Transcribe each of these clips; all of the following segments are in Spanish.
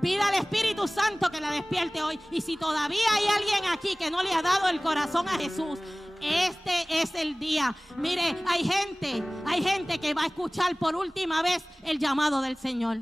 Pida al Espíritu Santo que la despierte hoy. Y si todavía hay alguien aquí que no le ha dado el corazón a Jesús, este es el día. Mire, hay gente, hay gente que va a escuchar por última vez el llamado del Señor.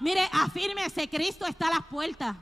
Mire, afírmese, Cristo está a las puertas.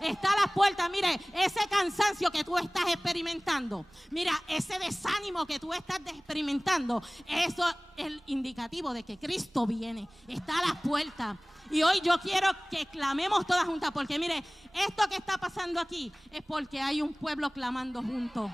Está a las puertas, mire, ese cansancio que tú estás experimentando, mira, ese desánimo que tú estás experimentando, eso es el indicativo de que Cristo viene, está a las puertas. Y hoy yo quiero que clamemos todas juntas, porque mire, esto que está pasando aquí es porque hay un pueblo clamando juntos.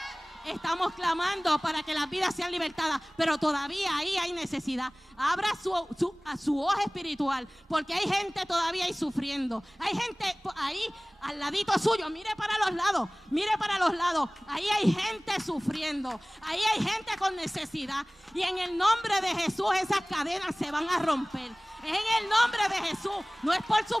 Estamos clamando para que las vidas sean libertadas, pero todavía ahí hay necesidad. Abra su, su, su ojo espiritual, porque hay gente todavía ahí sufriendo. Hay gente ahí al ladito suyo, mire para los lados, mire para los lados. Ahí hay gente sufriendo, ahí hay gente con necesidad. Y en el nombre de Jesús esas cadenas se van a romper. En el nombre de Jesús, no es por su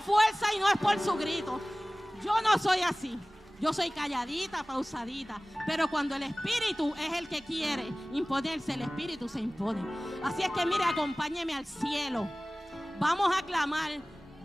fuerza y no es por su grito. Yo no soy así. Yo soy calladita, pausadita. Pero cuando el Espíritu es el que quiere imponerse, el Espíritu se impone. Así es que mire, acompáñeme al cielo. Vamos a clamar.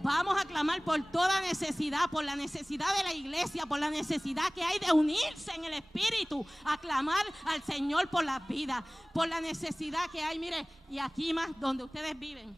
Vamos a clamar por toda necesidad, por la necesidad de la iglesia, por la necesidad que hay de unirse en el Espíritu, a clamar al Señor por la vida, por la necesidad que hay, mire, y aquí más donde ustedes viven,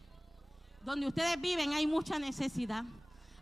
donde ustedes viven hay mucha necesidad.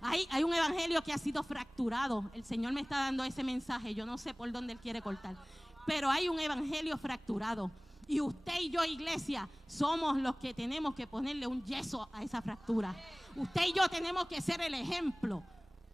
Hay, hay, un evangelio que ha sido fracturado. El Señor me está dando ese mensaje. Yo no sé por dónde Él quiere cortar. Pero hay un evangelio fracturado. Y usted y yo, iglesia, somos los que tenemos que ponerle un yeso a esa fractura. Usted y yo tenemos que ser el ejemplo.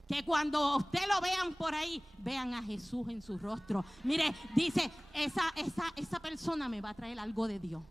Que cuando usted lo vean por ahí, vean a Jesús en su rostro. Mire, dice, esa, esa, esa persona me va a traer algo de Dios.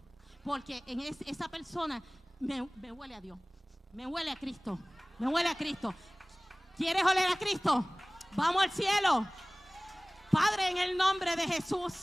Porque en esa persona me, huele a Dios. Me huele a Cristo. Me huele a Cristo. ¿Quieres oler a Cristo? Vamos al cielo. Padre, en el nombre de Jesús.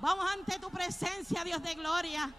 Vamos ante tu presencia, Dios de gloria.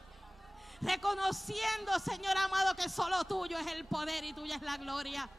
Reconociendo, Señor amado, que solo tuyo es el poder y tuya es la gloria.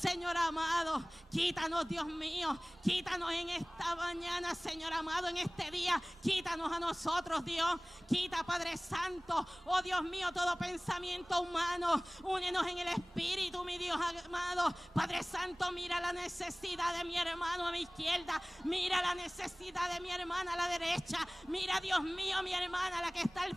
Señor amado, quítanos, Dios mío, quítanos en esta mañana, Señor amado, en este día, quítanos a nosotros, Dios, quita, Padre Santo, oh Dios mío, todo pensamiento humano, únenos en el Espíritu, mi Dios amado, Padre Santo, mira la necesidad de mi hermano a mi izquierda, mira la necesidad de mi hermana a la derecha, mira, Dios mío, mi hermana, la que está al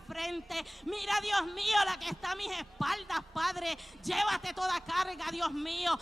frente, mira, Dios mío, la que está a mis espaldas, Padre, llévate toda carga, Dios mío,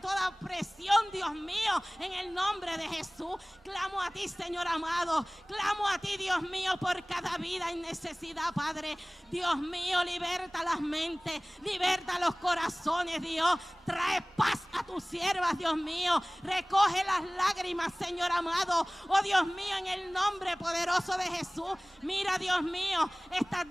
toda presión, Dios mío, en el nombre de Jesús. Clamo a ti, Señor amado. Clamo a ti, Dios mío, por cada vida en necesidad, Padre. Dios mío, liberta las mentes, liberta los corazones, Dios. Trae paz a tus siervas, Dios mío. Recoge las lágrimas, Señor amado. Oh Dios mío, en el nombre poderoso de Jesús. Mira, Dios mío, estas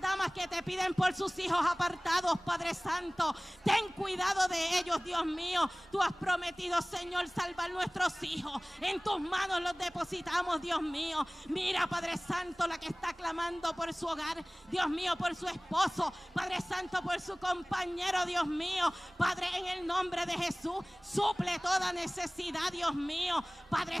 damas que te piden por sus hijos apartados, Padre Santo. Ten cuidado de ellos, Dios mío. Tú has prometido, Señor, salvar nuestros hijos. En tus manos los depositamos, Dios mío. Mira, Padre Santo, la que está clamando por su hogar. Dios mío, por su esposo. Padre Santo, por su compañero, Dios mío. Padre, en el nombre de Jesús, suple toda necesidad, Dios mío. Padre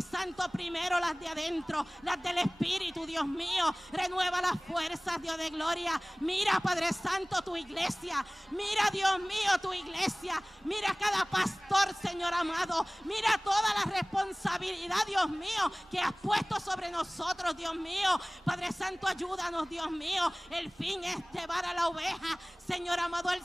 Santo, primero las de adentro, las del Espíritu, Dios mío. Renueva las fuerzas, Dios de gloria. Mira, Padre Santo, tu iglesia. Mira, Dios mío, tu iglesia. Mira cada pastor, Señor amado. Mira toda la responsabilidad, Dios mío, que has puesto sobre nosotros, Dios mío. Padre Santo, ayúdanos, Dios mío. El fin es llevar a la oveja, Señor amado, al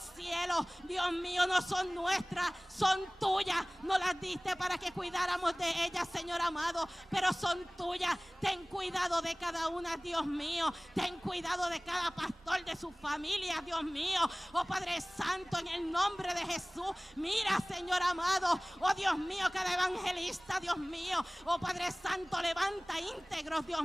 cielo. Dios mío, no son nuestras, son tuyas. No las diste para que cuidáramos de ellas, Señor amado, pero son tuyas. Ten cuidado de cada una, Dios mío. Ten cuidado de cada pastor, de su familia, Dios mío. Oh Padre Santo, en el nombre de Jesús. Mira, Señor amado. Oh Dios mío, cada evangelista, Dios mío. Oh Padre Santo, levanta íntegros, Dios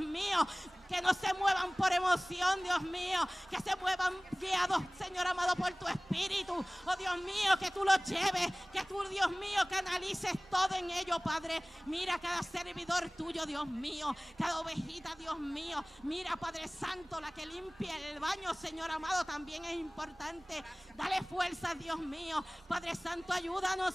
mío. Que no se muevan por emoción, Dios mío. Que se muevan guiados, Señor amado, por tu espíritu. Oh Dios mío, que tú los lleves. Que tú, Dios mío, canalices todo en ello, Padre. Mira cada servidor tuyo, Dios mío. Cada ovejita, Dios mío. Mira, Padre Santo, la que limpia el baño, Señor amado, también es importante. Dale fuerza, Dios mío. Padre Santo, ayúdanos,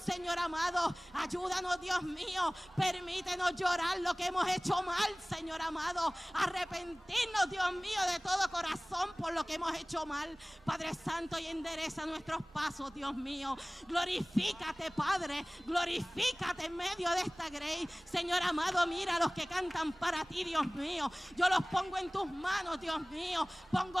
Señor amado. Ayúdanos, Dios mío. Permítenos llorar lo que hemos hecho mal, Señor amado. Arrepentirnos arrepentirnos, Dios mío, de todo corazón por lo que hemos hecho mal. Padre Santo, y endereza nuestros pasos, Dios mío. Glorifícate, Padre. Glorifícate en medio de esta grey. Señor amado, mira a los que cantan para ti, Dios mío. Yo los pongo en tus manos, Dios mío. Pongo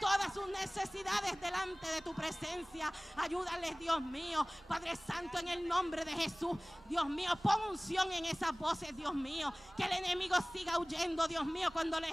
todas sus necesidades delante de tu presencia. Ayúdales, Dios mío. Padre Santo, en el nombre de Jesús. Dios mío, pon unción en esas voces, Dios mío. Que el enemigo siga huyendo, Dios mío, cuando les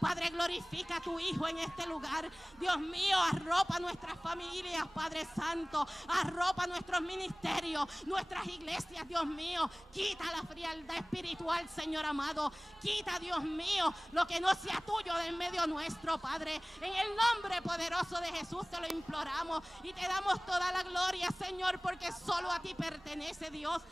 Padre, glorifica a tu Hijo en este lugar. Dios mío, arropa nuestras familias, Padre Santo. Arropa nuestros ministerios, nuestras iglesias, Dios mío. Quita la frialdad espiritual, Señor amado. Quita, Dios mío, lo que no sea tuyo de en medio nuestro, Padre. En el nombre poderoso de Jesús te lo imploramos y te damos toda la gloria, Señor, porque solo a ti pertenece Dios.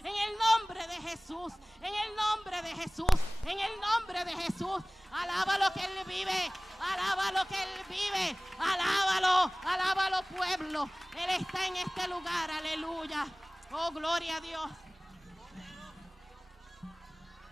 En el nombre de Jesús, en el nombre de Jesús, en el nombre de Jesús. Alaba lo que Él vive, alaba lo que Él vive, alábalo, alábalo pueblo. Él está en este lugar, aleluya. Oh, gloria a Dios.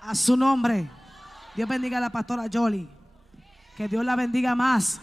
A su nombre. Dios bendiga a la pastora Jolie. Que Dios la bendiga más.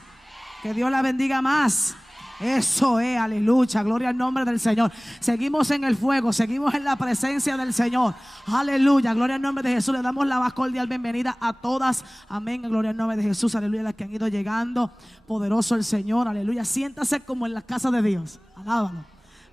Que Dios la bendiga más. Eso es, aleluya, gloria al nombre del Señor. Seguimos en el fuego, seguimos en la presencia del Señor. Aleluya, gloria al nombre de Jesús. Le damos la más cordial bienvenida a todas. Amén, gloria al nombre de Jesús. Aleluya, las que han ido llegando. Poderoso el Señor, aleluya. Siéntase como en la casa de Dios. Alábalo.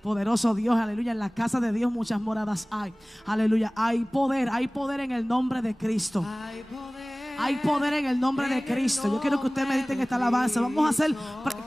Poderoso Dios, aleluya. En la casa de Dios muchas moradas hay. Aleluya. Hay poder, hay poder en el nombre de Cristo. Hay poder. Hay poder en el nombre de Cristo. Yo quiero que usted medite en esta alabanza. Vamos a hacer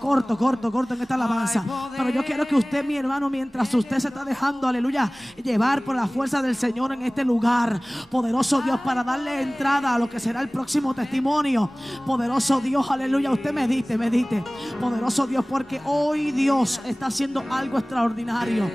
corto, corto, corto en esta alabanza. Pero yo quiero que usted, mi hermano, mientras usted se está dejando, aleluya, llevar por la fuerza del Señor en este lugar. Poderoso Dios, para darle entrada a lo que será el próximo testimonio. Poderoso Dios, aleluya. Usted medite, medite. Poderoso Dios, porque hoy Dios está haciendo algo extraordinario.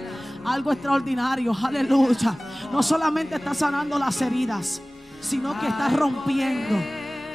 Algo extraordinario, aleluya. No solamente está sanando las heridas sino que está rompiendo,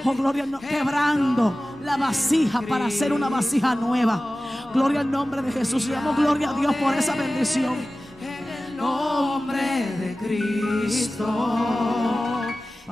oh gloria, no, quebrando la vasija para hacer una vasija nueva. Gloria al nombre de Jesús y damos gloria a Dios por esa bendición. En el nombre de Cristo.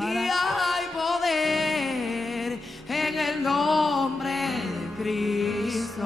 Y hay poder en el nombre de Cristo.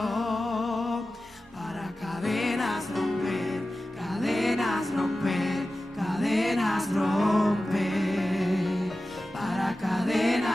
Para cadenas romper, cadenas romper, cadenas romper.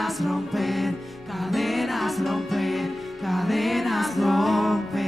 Cadenas romper, cadenas romper, cadenas romper.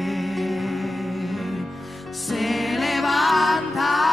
Se levanta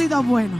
sido bueno.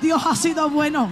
Dios ha sido bueno.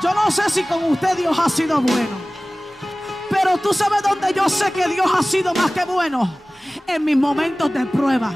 Yo no sé si con usted Dios ha sido bueno. Pero tú sabes dónde yo sé que Dios ha sido más que bueno. En mis momentos de prueba.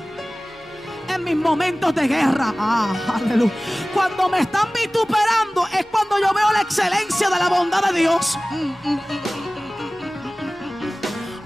En mis momentos de guerra. Ah, aleluya. Cuando me están vituperando es cuando yo veo la excelencia de la bondad de Dios. Mm, mm, mm.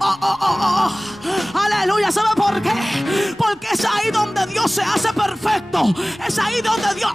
Oh, oh, oh. Aleluya. ¿Sabe por qué? Porque es ahí donde Dios se hace perfecto. Es ahí donde Dios.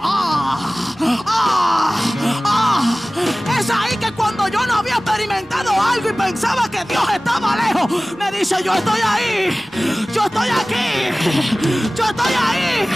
Es ahí que cuando yo no había experimentado algo y pensaba que Dios estaba lejos, me dice: Yo estoy ahí. Yo estoy aquí. Yo estoy ahí.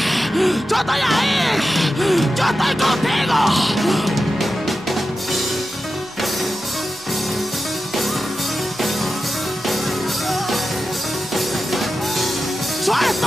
Yo estoy ahí. Yo estoy contigo.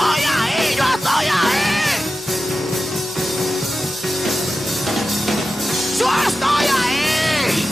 Estoy ahí, yo estoy ahí. Yo estoy ahí.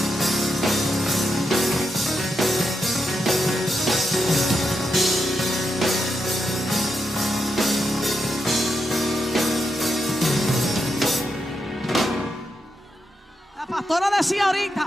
La pastora decía ahorita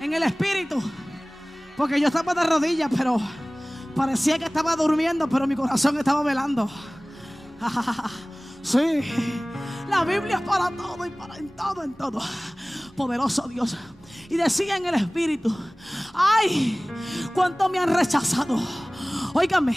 en el espíritu, porque yo estaba de rodillas, pero parecía que estaba durmiendo, pero mi corazón estaba velando. Sí, la Biblia es para todo y para en todo, en todo. Poderoso Dios. Y decía en el espíritu, ay, cuánto me han rechazado. Óigame,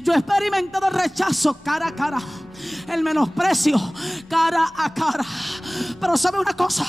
yo he experimentado el rechazo cara a cara, el menosprecio cara a cara. Pero sabe una cosa,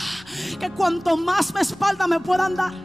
que cuanto más me espalda me puedan dar.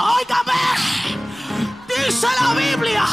Óigame, dice la Biblia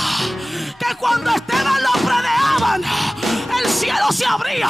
que cuando Esteban lo predeaban, el cielo se abría,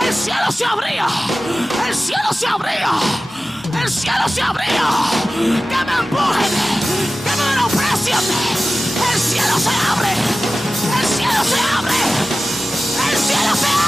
el cielo se abría, el cielo se abría, el cielo se abría. Que me empujen, que me menosprecien, el cielo se abre, el cielo se abre, el cielo se abre,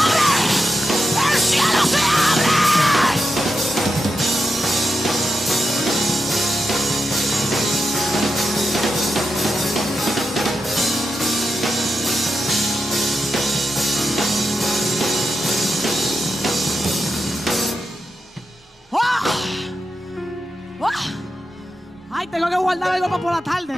guardar algo para por la tarde.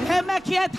Déjenme quieta.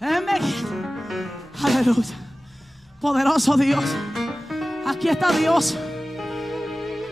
Déjenme quieta. Aleluya. Poderoso Dios. Aquí está Dios.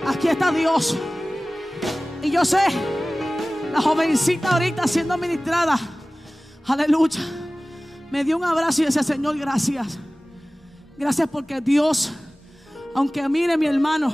Aquí está Dios. Y yo sé, la jovencita ahorita siendo ministrada. Aleluya. Me dio un abrazo y decía, Señor, gracias. Gracias porque Dios, aunque mire mi hermano,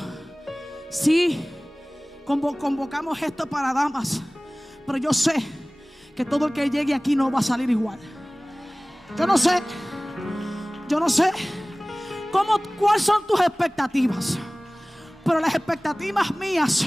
Sí, convo- convocamos esto para damas, pero yo sé que todo el que llegue aquí no va a salir igual. Yo no sé, yo no sé cómo, cuáles son tus expectativas, pero las expectativas mías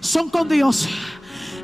son con Dios.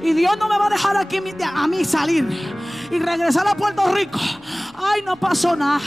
Y Dios no me va a dejar aquí a mí salir y regresar a Puerto Rico. Ay, no pasó nada.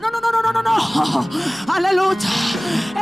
No, no, no, no, no, no, no. Aleluya.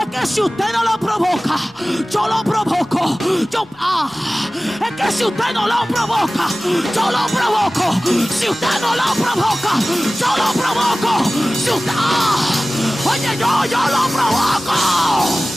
Es que si usted no lo provoca, yo lo provoco. Yo, ah, es que si usted no lo provoca, yo lo provoco. Si usted no lo provoca, yo lo provoco. Si usted, ah, oye, yo, yo lo provoco.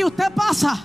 Si usted pasa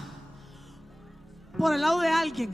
por el lado de alguien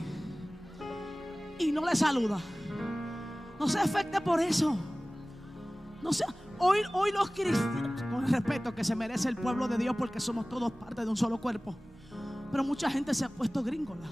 y no le saluda, no se afecte por eso. No se, hoy, hoy los cristianos, con el respeto que se merece el pueblo de Dios porque somos todos parte de un solo cuerpo, pero mucha gente se ha puesto gringola.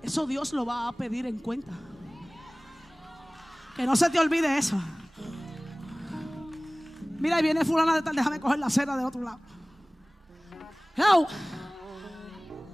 Eso Dios lo va a pedir en cuenta. Que no se te olvide eso. Mira, ahí viene fulana de tal, déjame coger la cera de otro lado. Hello.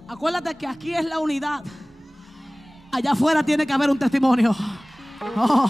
Acuérdate que aquí es la unidad. Allá afuera tiene que haber un testimonio. Oh,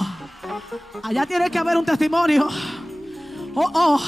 allá tiene que haber un testimonio. Oh, oh.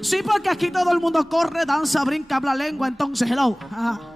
Sí, porque aquí todo el mundo corre, danza, brinca, habla lengua. Entonces, hello. Ah.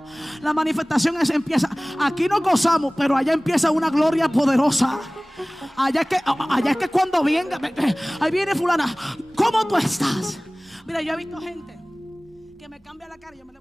La manifestación es, empieza. Aquí nos gozamos, pero allá empieza una gloria poderosa. Allá es que, allá es que cuando venga, ve- ve, ahí viene fulana. ¿Cómo tú estás? Mira, yo he visto gente que me cambia la cara y yo me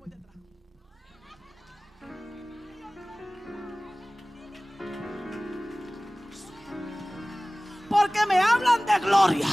Porque me hablan de gloria.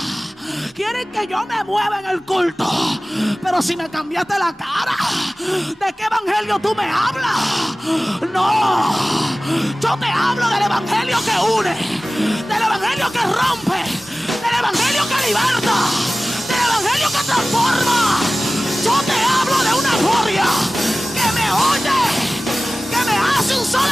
Quieren que yo me mueva en el culto. Pero si me cambiaste la cara, ¿de qué evangelio tú me hablas? No. Yo te hablo del evangelio que une, del evangelio que rompe, del evangelio que liberta, del evangelio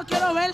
no quiero ver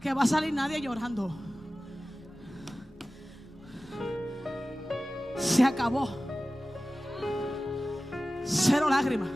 que va a salir nadie llorando. Se acabó. Cero lágrimas.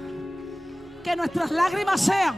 Que nuestras lágrimas sean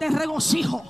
de regocijo.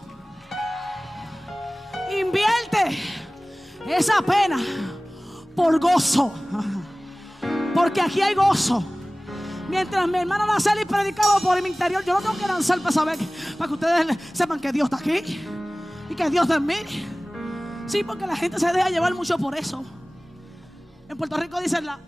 Invierte esa pena por gozo. Porque aquí hay gozo. Mientras mi hermana Naceli predicaba por mi interior, yo no tengo que lanzar para saber, para que ustedes sepan que Dios está aquí y que Dios está en mí. Sí, porque la gente se deja llevar mucho por eso. En Puerto Rico dicen la.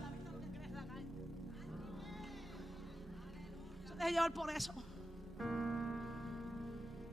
Se deja llevar por eso.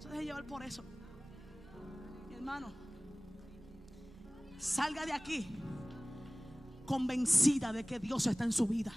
Se deja llevar por eso. Mi hermano, salga de aquí convencida de que Dios está en su vida.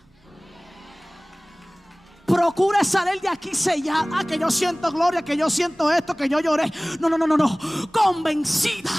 Procure salir de aquí sellada. Ah, que yo siento gloria, que yo siento esto, que yo lloré. No, no, no, no, no. Convencida,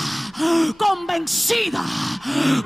convencida,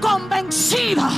convencida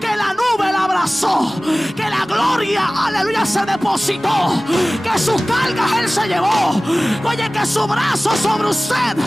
que la nube la abrazó, que la gloria, aleluya, se depositó, que sus cargas él se llevó. Oye, que su brazo sobre usted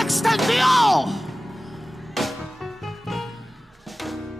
extendió.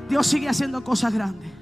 Dios sigue haciendo cosas grandes.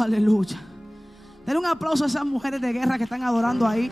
Aleluya. Den un aplauso a esas mujeres de guerra que están adorando ahí.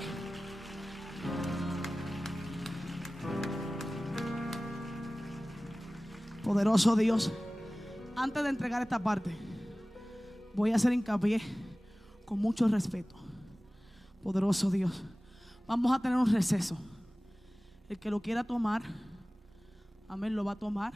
Poderoso Dios. Antes de entregar esta parte, voy a hacer hincapié con mucho respeto. Poderoso Dios. Vamos a tener un receso. El que lo quiera tomar, amén, lo va a tomar.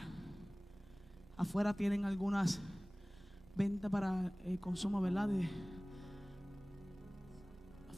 Afuera tienen algunas ventas para el consumo, ¿verdad?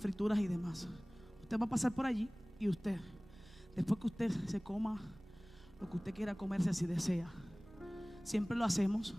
Frituras y demás. Usted va a pasar por allí y usted, después que usted se coma lo que usted quiera comerse si desea, siempre lo hacemos.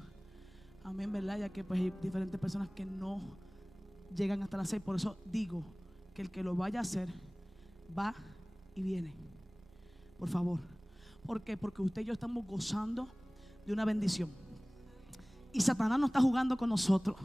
Amén, ¿verdad? Ya que pues hay diferentes personas que no llegan hasta las seis. Por eso digo que el que lo vaya a hacer va y viene. Por favor. ¿Por qué? Porque usted y yo estamos gozando de una bendición. Y Satanás no está jugando con nosotros.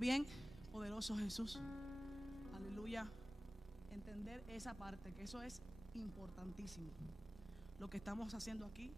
También, poderoso Jesús, aleluya, entender esa parte, que eso es importantísimo. Lo que estamos haciendo aquí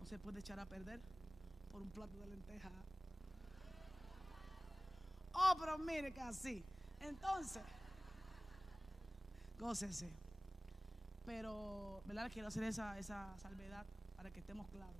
no se puede echar a perder por un plato de lenteja. Oh, pero mire que así. Entonces, gócese. Pero, ¿verdad? Quiero hacer esa, esa salvedad para que estemos claros.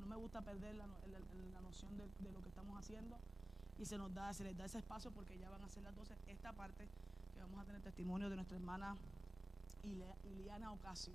No me gusta perder la, la- la noción de, de lo que estamos haciendo y se nos da, se les da ese espacio porque ya van a ser las 12. Esta parte que vamos a tener testimonio de nuestra hermana Iliana Ocasio.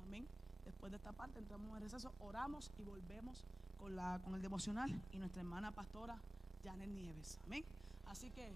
Amén. Después de esta parte entramos en receso, oramos y volvemos con, la, con el devocional y nuestra hermana pastora Janet Nieves. Amén. Así que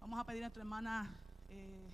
vamos a pedir a nuestra hermana eh,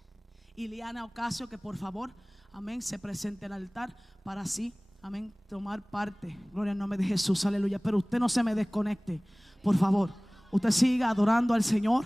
Iliana Ocasio que por favor, amén, se presente al altar para así, amén, tomar parte. Gloria al nombre de Jesús, aleluya. Pero usted no se me desconecte, por favor. Usted siga adorando al Señor.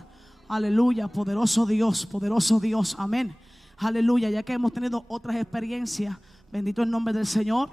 Aleluya, poderoso Dios, poderoso Dios, amén. Aleluya, ya que hemos tenido otras experiencias, bendito el nombre del Señor.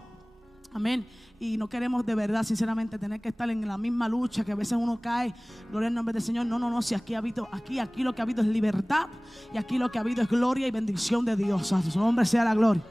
Amén. Y no queremos de verdad, sinceramente, tener que estar en la misma lucha que a veces uno cae. Gloria al nombre del Señor. No, no, no. Si aquí ha habido, aquí, aquí lo que ha habido es libertad. Y aquí lo que ha habido es gloria y bendición de Dios. A su nombre sea la gloria.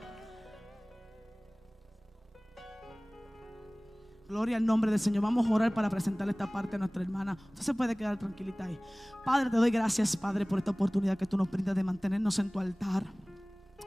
Gloria al nombre del Señor. Vamos a orar para presentarle esta parte a nuestra hermana. Usted se puede quedar tranquilita ahí. Padre, te doy gracias, Padre, por esta oportunidad que tú nos brindas de mantenernos en tu altar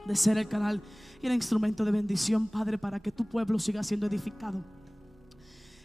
de ser el canal y el instrumento de bendición, Padre, para que tu pueblo siga siendo edificado.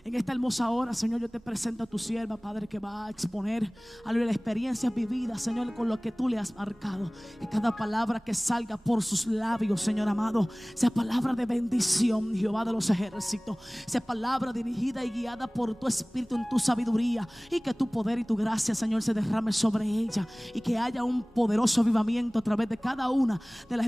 En esta hermosa hora, Señor, yo te presento a tu sierva, Padre, que va a exponer a la experiencia vivida, Señor, con lo que tú le has marcado. Que cada palabra que salga por sus labios, Señor amado, sea palabra de bendición, Jehová de los ejércitos. Sea palabra dirigida y guiada por tu espíritu en tu sabiduría. Y que tu poder y tu gracia, Señor, se derrame sobre ella. Y que haya un poderoso avivamiento a través de cada una de las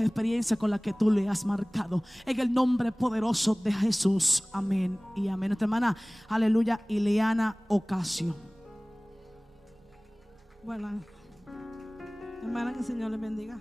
experiencias con las que tú le has marcado. En el nombre poderoso de Jesús. Amén y amén. Nuestra hermana aleluya, Ileana Ocasio. Bueno, hermana, que el Señor les bendiga.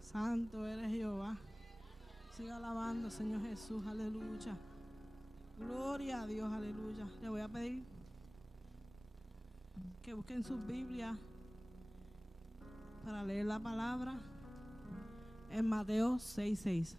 Santo eres Jehová. Siga alabando, Señor Jesús, aleluya. Gloria a Dios, aleluya. Le voy a pedir que busquen sus Biblias para leer la palabra en Mateo 6:6.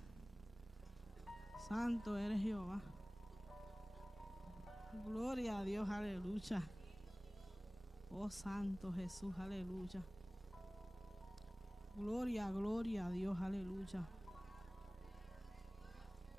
Santo eres Jehová. Gloria a Dios, aleluya. Oh Santo Jesús, aleluya. Gloria, gloria a Dios, aleluya.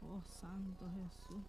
Oh Santo Jesús.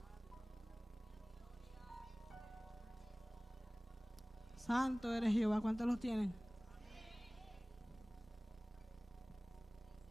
Santo eres Jehová. ¿Cuántos los tienen?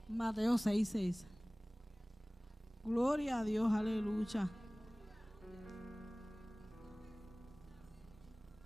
Mateo 6, 6. Gloria a Dios, aleluya.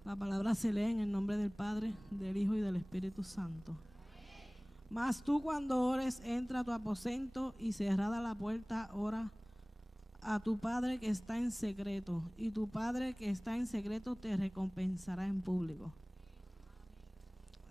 La palabra se lee en el nombre del Padre, del Hijo y del Espíritu Santo. Mas tú cuando ores, entra a tu aposento y cerrada la puerta, ora a tu Padre que está en secreto, y tu Padre que está en secreto te recompensará en público.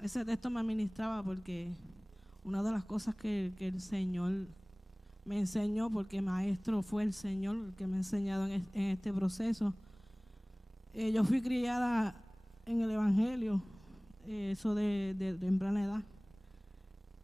Ese texto me administraba porque una de las cosas que, que el Señor me enseñó, porque maestro fue el Señor el que me ha enseñado en, este proceso. Eh, yo fui criada en el Evangelio, eh, eso de, de, temprana edad,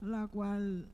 la cual,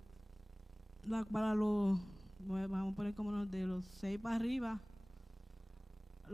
la, para los, vamos a poner como de los seis para arriba,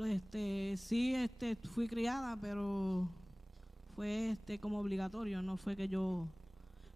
este, sí este, fui criada, pero fue este, como obligatorio, no fue que yo,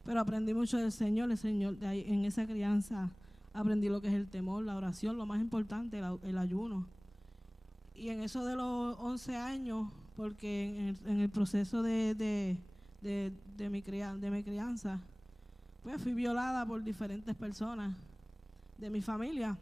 pero aprendí mucho del Señor, el Señor, de ahí, en esa crianza aprendí lo que es el temor, la oración, lo más importante, el, ayuno. Y en eso de los 11 años, porque en el, proceso de, de, de, mi cria- de crianza, pues fui violada por diferentes personas de mi familia.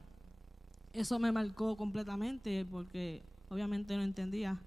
Eso me marcó completamente porque obviamente no entendía.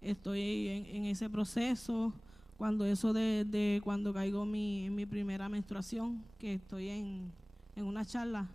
Estoy en, en ese proceso cuando eso de, de cuando caigo mi, en mi primera menstruación, que estoy en, en una charla,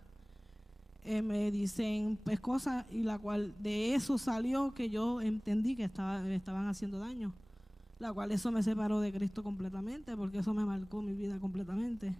eh, me dicen pues cosas y la cual de eso salió que yo entendí que estaba, estaban haciendo daño, la cual eso me separó de Cristo completamente porque eso me marcó mi vida completamente.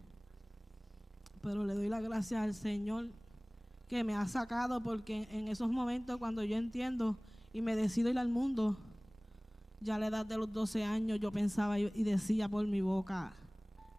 Pero le doy las gracias al Señor que me ha sacado porque en esos momentos cuando yo entiendo y me decido ir al mundo, ya a la edad de los 12 años yo pensaba y decía por mi boca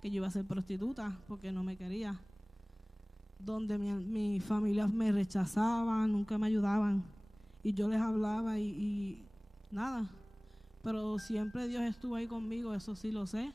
que yo iba a ser prostituta porque no me quería donde mi, mi familia me rechazaban, nunca me ayudaban. Y yo les hablaba y, nada. Pero siempre Dios estuvo ahí conmigo, eso sí lo sé.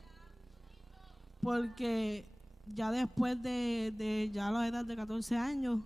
Porque ya después de, de ya la edad de 14 años,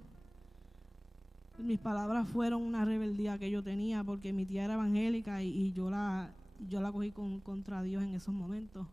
mis palabras fueron una rebeldía que yo tenía porque mi tía era evangélica y, y yo la yo la cogí con, contra Dios en esos momentos.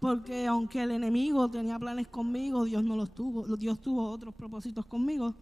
Porque aunque el enemigo tenía planes conmigo, Dios no los tuvo, Dios tuvo otros propósitos conmigo.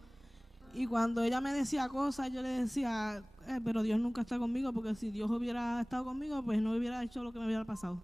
Y cuando ella me decía cosas, yo le decía, eh, pero Dios nunca está conmigo, porque si Dios hubiera estado conmigo, pues no hubiera hecho lo que me hubiera pasado.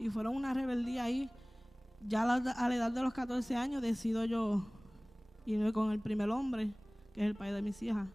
Y fueron una rebeldía ahí. Ya a la, a la edad de los 14 años decido yo irme con el primer hombre, que es el padre de mis hijas.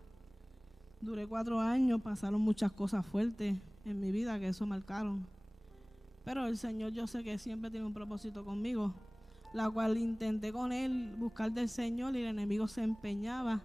Duré cuatro años, pasaron muchas cosas fuertes en mi vida que eso marcaron. Pero el Señor yo sé que siempre tiene un propósito conmigo, la cual intenté con Él buscar del Señor y el enemigo se empeñaba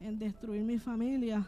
en destruir mi familia.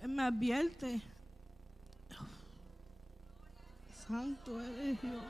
Él me advierte, Santo eres Dios.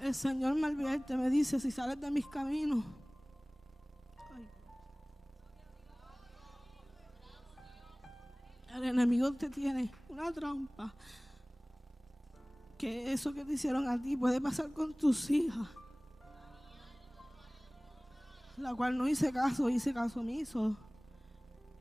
El Señor me advierte, me dice, si sales de mis caminos, enemigo te tiene una trampa. Que eso que te hicieron a ti puede pasar con tus hijas. La cual no hice caso, hice caso omiso.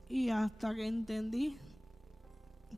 Y hasta que entendí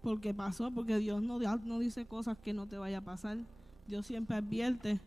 porque pasó, porque Dios no, no dice cosas que no te vaya a pasar. Dios siempre advierte.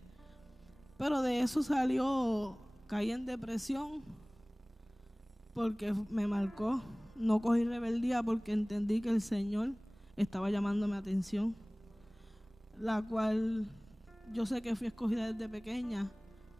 Pero de eso salió, caí en depresión porque me marcó. No cogí rebeldía porque entendí que el Señor estaba llamándome atención, la cual yo sé que fui escogida desde pequeña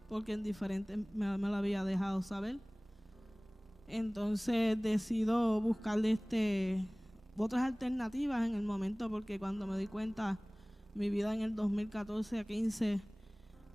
porque en diferentes me, me lo había dejado saber. Entonces decido buscarle este otras alternativas en el momento porque cuando me di cuenta mi vida en el 2014 a 15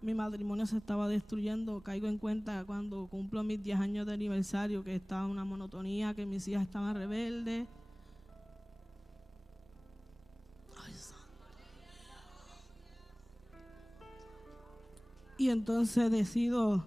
mi matrimonio se estaba destruyendo, caigo en cuenta cuando cumplo mis 10 años de aniversario que estaba una monotonía, que mis hijas estaban rebeldes. Y entonces decido,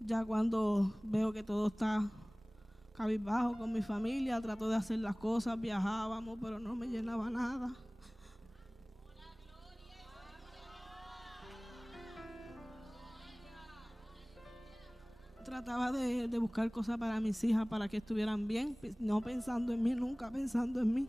ya cuando veo que todo está cabizbajo con mi familia, trato de hacer las cosas, viajábamos, pero no me llenaba nada. Trataba de, de buscar cosas para mis hijas, para que estuvieran bien, no pensando en mí, nunca pensando en mí.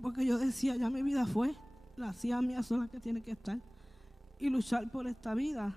Porque yo decía, ya mi vida fue, las hijas mías son las que tienen que estar. Y luchar por esta vida.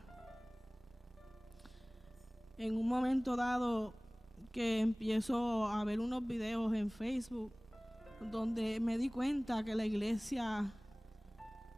En un momento dado que empiezo a ver unos videos en Facebook donde me di cuenta que la iglesia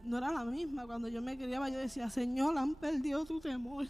no era la misma. Cuando yo me criaba yo decía, Señor, han perdido tu temor.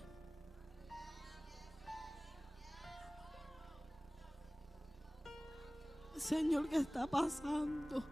Señor, ¿qué está pasando?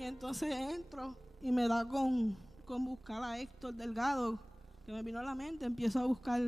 Y entonces entro y me da con, con buscar a Héctor Delgado, que me vino a la mente, empiezo a buscar,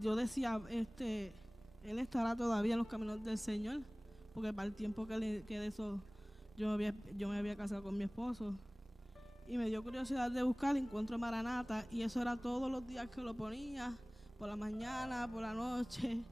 yo decía, este, él estará todavía en los caminos del Señor, porque para el tiempo que, le, que de eso yo me, había, yo me había casado con mi esposo. Y me dio curiosidad de buscar, encuentro Maranata, y eso era todos los días que lo ponía, por la mañana, por la noche,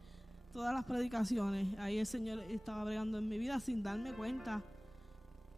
todas las predicaciones. Ahí el Señor estaba bregando en mi vida sin darme cuenta.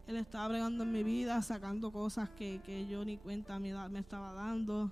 Él estaba bregando en mi vida, sacando cosas que, que yo ni cuenta me, me estaba dando.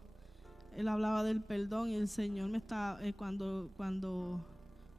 Él hablaba del perdón y el Señor me está, eh, cuando, cuando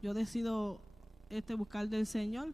yo decido este, buscar del Señor,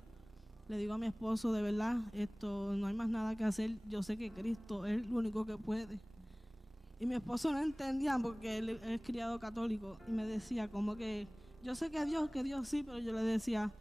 le digo a mi esposo, de verdad, esto no hay más nada que hacer. Yo sé que Cristo es el único que puede. Y mi esposo no entendía porque él es criado católico y me decía como que yo sé que Dios, que Dios sí, pero yo le decía,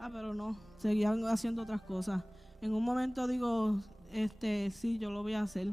ah, pero no, seguían haciendo otras cosas. En un momento digo, este, sí, yo lo voy a hacer.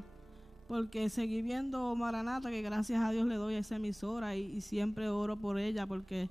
Porque seguí viendo Maranata, que gracias a Dios le doy a esa emisora y, siempre oro por ella, porque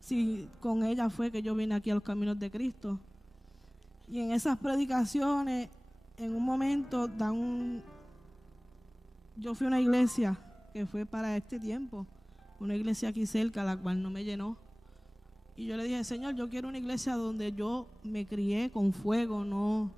sí, con ella fue que yo vine aquí a los caminos de Cristo. Y en esas predicaciones, en un momento dan. Yo fui a una iglesia que fue para este tiempo, una iglesia aquí cerca, la cual no me llenó. Y yo le dije, Señor, yo quiero una iglesia donde yo me crié con fuego, no,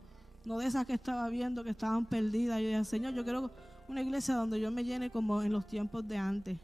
no de esas que estaba viendo que estaban perdidas. Yo dije, Señor, yo quiero una iglesia donde yo me llene como en los tiempos de antes.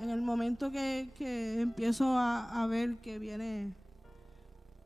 En el momento que, que empiezo a, a ver que viene,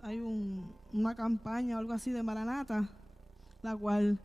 hay un- una campaña o algo así de Maranata, la cual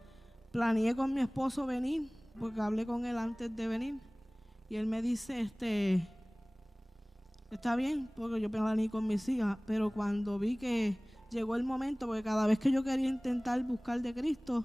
planeé con mi esposo venir, porque hablé con él antes de venir. Y él me dice, este, está bien, porque yo planeé con mis hijas, pero cuando vi que llegó el momento, porque cada vez que yo quería intentar buscar de Cristo,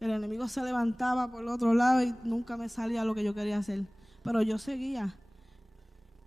El enemigo se levantaba por el otro lado y nunca me salía lo que yo quería hacer. Pero yo seguía.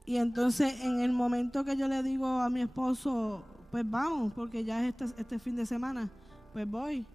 Y entonces en el momento que yo le digo a mi esposo, pues vamos, porque ya es este, este fin de semana, pues voy.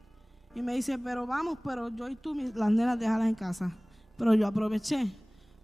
Y me dice, pero vamos, pero yo y tú, mis- las nenas, déjalas en casa. Pero yo aproveché,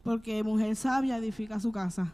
porque mujer sabia edifica su casa.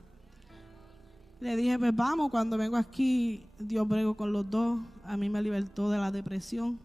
Le dije, pues vamos, cuando vengo aquí, Dios brego con los dos. A mí me libertó de la depresión.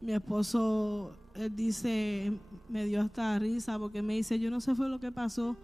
Mi esposo, él dice, me dio hasta risa porque me dice, yo no sé fue lo que pasó,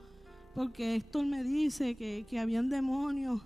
porque Héctor me dice que, que habían demonios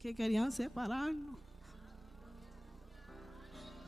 que querían separarnos.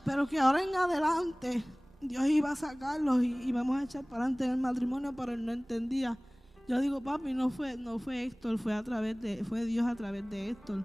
Pero que ahora en adelante Dios iba a sacarlos y, y vamos a echar para adelante en el matrimonio, pero él no entendía. Yo digo, papi, no fue, no fue Héctor, fue a través de, fue Dios a través de Héctor.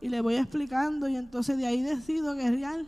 Y le voy explicando, y entonces de ahí decido guerrear.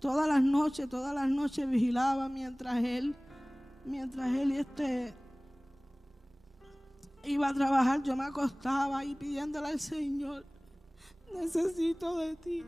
Todas las noches, todas las noches vigilaba mientras él, mientras él este iba a trabajar, yo me acostaba ahí pidiéndole al Señor, necesito de ti.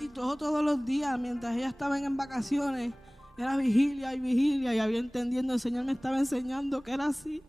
Y todo, todos los días, mientras ella estaba en vacaciones, era vigilia y vigilia, y había entendiendo, el Señor me estaba enseñando que era así,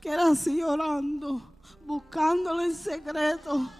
que era así orando, buscándolo en secreto.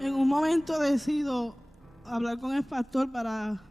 En un momento decido hablar con el pastor para,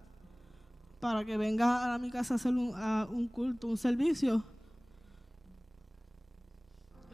para que venga a mi casa a hacer un culto, un servicio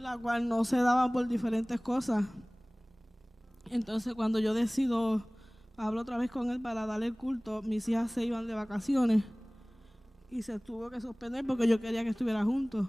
la cual no se daba por diferentes cosas. Entonces cuando yo decido, hablo otra vez con él para darle el culto, mis hijas se iban de vacaciones y se tuvo que suspender porque yo quería que estuviera juntos.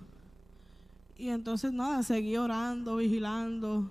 Y entonces nada, seguí orando, vigilando.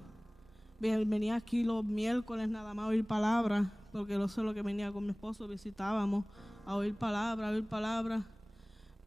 Ven- Venía aquí los miércoles nada más a oír palabras, porque eso es lo que venía con mi esposo, visitábamos a oír palabras, a oír palabras.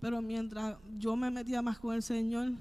Pero mientras yo me metía más con el Señor,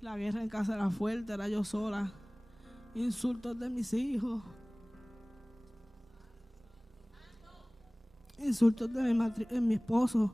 la guerra en casa era fuerte, era yo sola. Insultos de mis hijos. Insultos de mi, de mi esposo.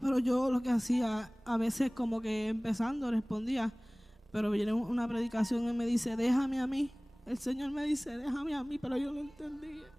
Pero yo lo que hacía, a veces como que empezando respondía, pero viene una predicación y me dice, déjame a mí. El Señor me dice, déjame a mí, pero yo no entendía.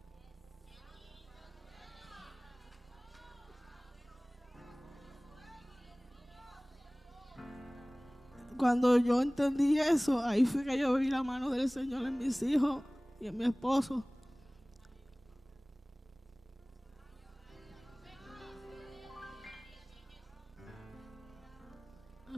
Cuando yo entendí eso, ahí fue que yo vi la mano del Señor en mis hijos y en mi esposo.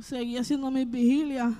Seguí haciendo mis vigilias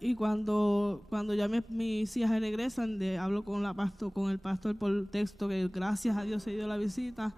y cuando, cuando ya mis hijas regresan, hablo con, la pastor, con el pastor por texto que gracias a Dios se dio la visita.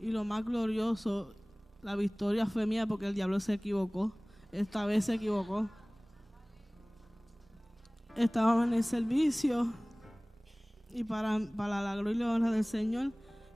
Y lo más glorioso, la victoria fue mía porque el diablo se equivocó. Esta vez se equivocó. Estábamos en el servicio y para, para la gloria y la honra del Señor,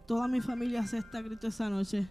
toda mi familia acepta a Cristo esa noche.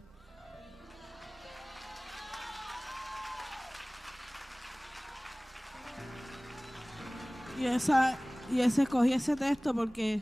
Y esa y ese escogí ese texto porque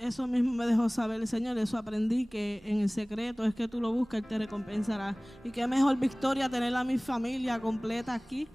eso mismo me dejó saber el Señor, eso aprendí que en el secreto es que tú lo buscas, Él te recompensará. Y qué mejor victoria tener a mi familia completa aquí,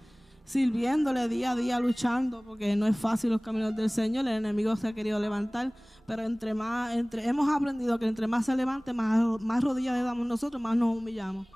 sirviéndole día a día, luchando, porque no es fácil los caminos del Señor, el enemigo se ha querido levantar, pero entre más, entre, hemos aprendido que entre más se levante, más, más rodillas le damos nosotros, más nos humillamos.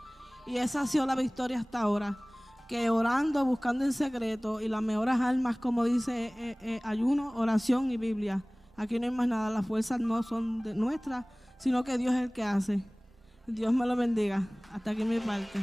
Y esa ha sido la victoria hasta ahora. Que orando, buscando en secreto y las mejores almas, como dice eh, eh, ayuno, oración y Biblia. Aquí no hay más nada, las fuerzas no son de nuestras, sino que Dios es el que hace. Dios me lo bendiga. Hasta aquí mi parte.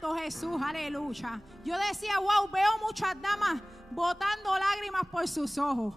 Santo Jesús, aleluya. Yo decía, wow, veo muchas damas botando lágrimas por sus ojos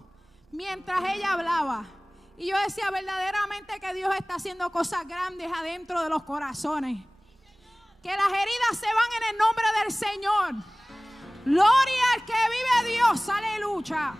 mientras ella hablaba. Y yo decía verdaderamente que Dios está haciendo cosas grandes adentro de los corazones. Que las heridas se van en el nombre del Señor. Gloria al que vive Dios, aleluya.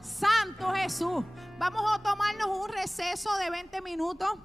Santo Jesús. Vamos a tomarnos un receso de 20 minutos.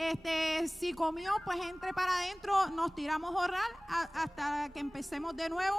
Este, si comió, pues entre para adentro, nos tiramos oral hasta que empecemos de nuevo.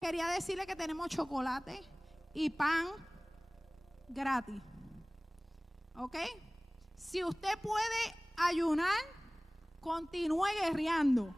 Quería decirle que tenemos chocolate y pan gratis. ¿Ok? Si usted puede ayunar, continúe guerreando.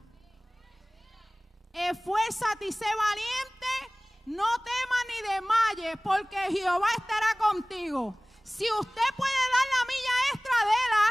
Esfuérzate y sé valiente. No temas ni desmayes, porque Jehová estará contigo. Si usted puede dar la milla extra, déla.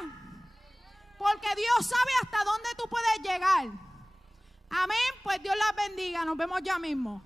Porque Dios sabe hasta dónde tú puedes llegar. Amén. Pues Dios las bendiga. Nos vemos ya mismo.